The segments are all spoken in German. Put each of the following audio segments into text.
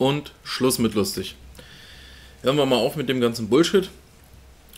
und Schluss mit lustig. Hören wir mal auf mit dem ganzen Bullshit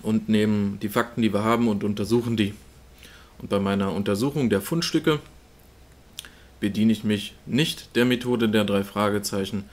und nehmen die Fakten, die wir haben und untersuchen die. Und bei meiner Untersuchung der Fundstücke bediene ich mich nicht der Methode der drei Fragezeichen,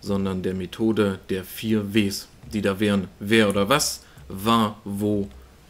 sondern der Methode der vier Ws, die da wären wer oder was, war, wo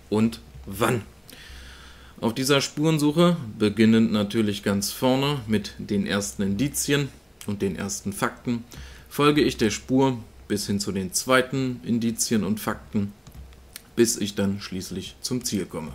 und wann. Auf dieser Spurensuche, beginnend natürlich ganz vorne mit den ersten Indizien und den ersten Fakten, folge ich der Spur bis hin zu den zweiten Indizien und Fakten, bis ich dann schließlich zum Ziel komme.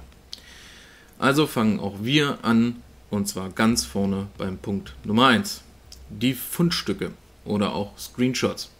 Also fangen auch wir an, und zwar ganz vorne beim Punkt Nummer 1. Die Fundstücke oder auch Screenshots.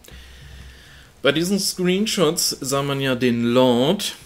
Bei diesen Screenshots sah man ja den Lord,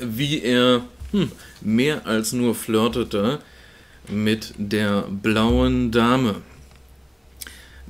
wie er hm, mehr als nur flirtete mit der blauen Dame.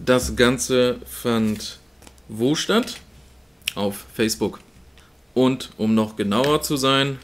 Das Ganze fand wo statt? Auf Facebook. Und um noch genauer zu sein,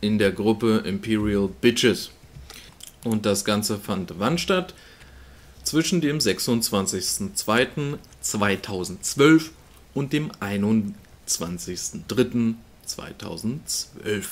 in der Gruppe Imperial Bitches. Und das Ganze fand wann statt? Zwischen dem 26.02.2012 und dem 21.03.2012.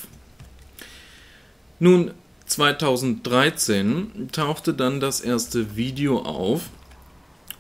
Nun, 2013 tauchte dann das erste Video auf,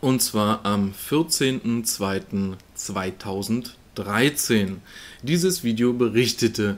und zwar am 14.02.2013. Dieses Video berichtete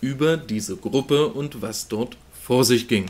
über diese Gruppe und was dort vor sich ging.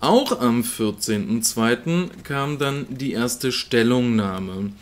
Auch am 14.02. kam dann die erste Stellungnahme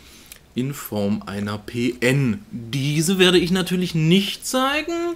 in Form einer PN. Diese werde ich natürlich nicht zeigen,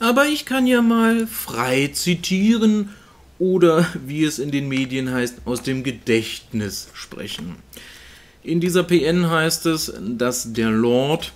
aber ich kann ja mal frei zitieren oder, wie es in den Medien heißt, aus dem Gedächtnis sprechen. In dieser PN heißt es, dass der Lord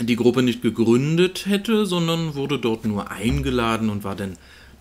die Gruppe nicht gegründet hätte, sondern wurde dort nur eingeladen und war dann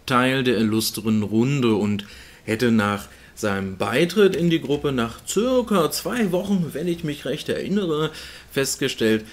Teil der illustren Runde und hätte nach seinem Beitritt in die Gruppe nach circa zwei Wochen, wenn ich mich recht erinnere, festgestellt,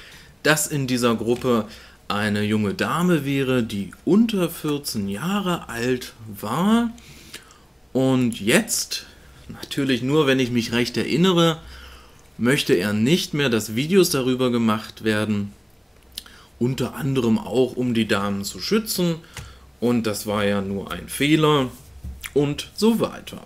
dass in dieser Gruppe eine junge Dame wäre, die unter 14 Jahre alt war. Und jetzt, natürlich nur wenn ich mich recht erinnere, möchte er nicht mehr, dass Videos darüber gemacht werden, unter anderem auch um die Damen zu schützen. Und das war ja nur ein Fehler und so weiter.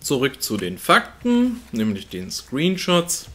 Zurück zu den Fakten, nämlich den Screenshots.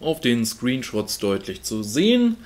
Auf den Screenshots deutlich zu sehen,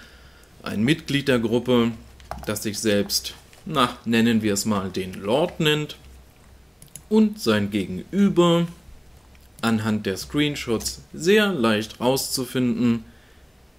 ein Mitglied der Gruppe, das sich selbst, na, nennen wir es mal, den Lord nennt, und sein Gegenüber, anhand der Screenshots sehr leicht rauszufinden,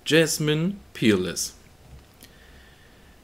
Jasmine Peerless.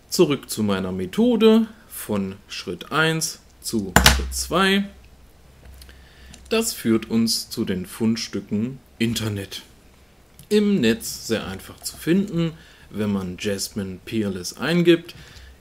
Zurück zu meiner Methode von Schritt 1 zu Schritt 2. Das führt uns zu den Fundstücken Internet. Im Netz sehr einfach zu finden, wenn man Jasmine Peerless eingibt,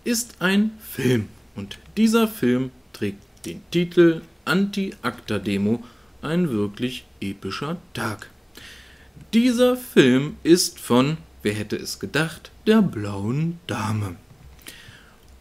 ist ein Film. Und dieser Film trägt den Titel Anti-Acta-Demo, ein wirklich epischer Tag. Dieser Film ist von, wer hätte es gedacht, der blauen Dame.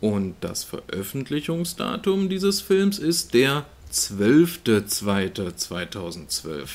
Und das Veröffentlichungsdatum dieses Films ist der 12.02.2012.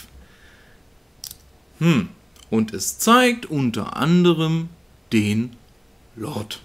Hm, und es zeigt unter anderem den Lord.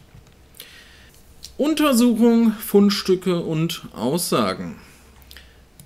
Untersuchung, Fundstücke und Aussagen.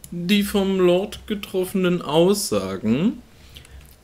Die vom Lord getroffenen Aussagen,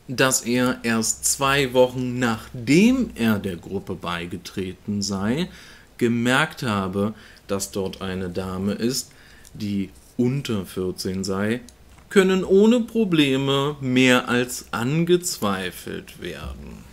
dass er erst zwei Wochen nachdem er der Gruppe beigetreten sei, gemerkt habe, dass dort eine Dame ist, die unter 14 sei, können ohne Probleme mehr als angezweifelt werden.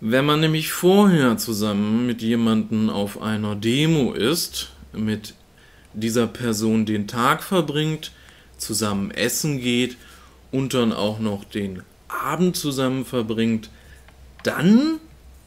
Wenn man nämlich vorher zusammen mit jemandem auf einer Demo ist, mit dieser Person den Tag verbringt, zusammen essen geht und dann auch noch den Abend zusammen verbringt, dann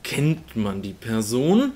kennt man die Person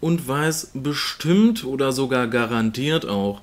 und weiß bestimmt oder sogar garantiert auch,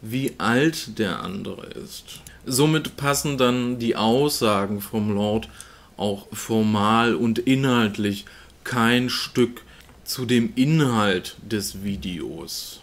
wie alt der andere ist. Somit passen dann die Aussagen vom Lord auch formal und inhaltlich kein Stück zu dem Inhalt des Videos.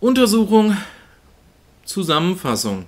Untersuchung Zusammenfassung.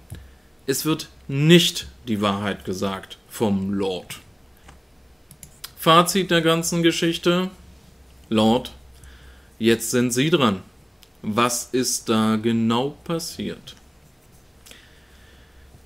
Es wird nicht die Wahrheit gesagt vom Lord. Fazit der ganzen Geschichte. Lord, jetzt sind Sie dran. Was ist da genau passiert?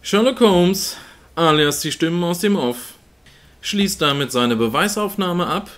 Sherlock Holmes, alias die Stimmen aus dem Off, schließt damit seine Beweisaufnahme ab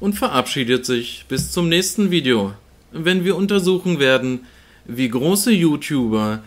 und verabschiedet sich bis zum nächsten Video, wenn wir untersuchen werden, wie große YouTuber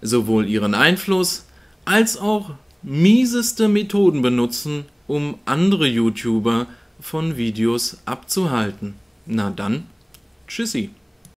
sowohl ihren Einfluss als auch mieseste Methoden benutzen, um andere YouTuber von Videos abzuhalten. Na dann, tschüssi.